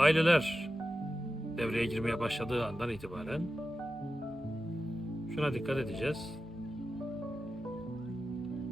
aileler devreye girmeye başladığı andan itibaren şuna dikkat edeceğiz.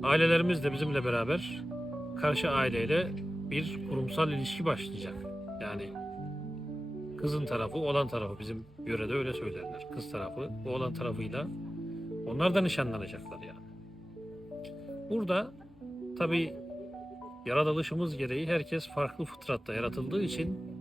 Ailelerimiz de bizimle beraber karşı aileyle bir kurumsal ilişki başlayacak. Yani kızın tarafı, oğlan tarafı bizim yörede öyle söylerler. Kız tarafı, oğlan tarafıyla onlar da nişanlanacaklar yani. Burada tabii yaratılışımız gereği herkes farklı fıtratta yaratıldığı için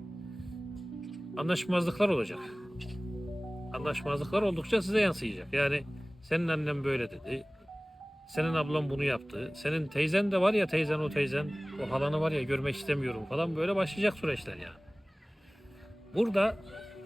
anlaşmazlıklar olacak. Anlaşmazlıklar oldukça size yansıyacak. Yani senin annen böyle dedi. Senin ablan bunu yaptı. Senin teyzen de var ya teyzen o teyzen. O halanı var ya görmek istemiyorum falan böyle başlayacak süreçler yani. Burada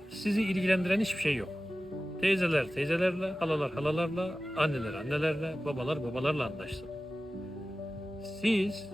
sizi ilgilendiren hiçbir şey yok. Teyzeler teyzelerle, halalar halalarla, anneler annelerle, babalar babalarla anlaşsın. Siz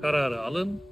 kararı alın,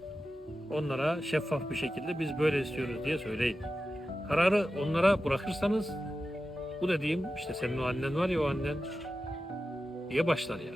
onlara şeffaf bir şekilde biz böyle istiyoruz diye söyleyin. Kararı onlara bırakırsanız bu dediğim işte senin o annen var ya o annen diye başlar ya.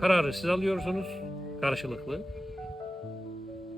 Kararı siz alıyorsunuz karşılıklı.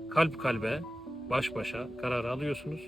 Kalp kalbe, baş başa kararı alıyorsunuz.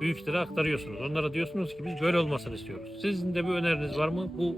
Büyüklere aktarıyorsunuz. Onlara diyorsunuz ki biz böyle olmasını istiyoruz. Sizin de bir öneriniz var mı? Bu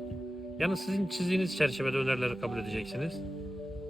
yani sizin çizdiğiniz çerçevede önerileri kabul edeceksiniz.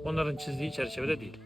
Onların çizdiği çerçevede değil.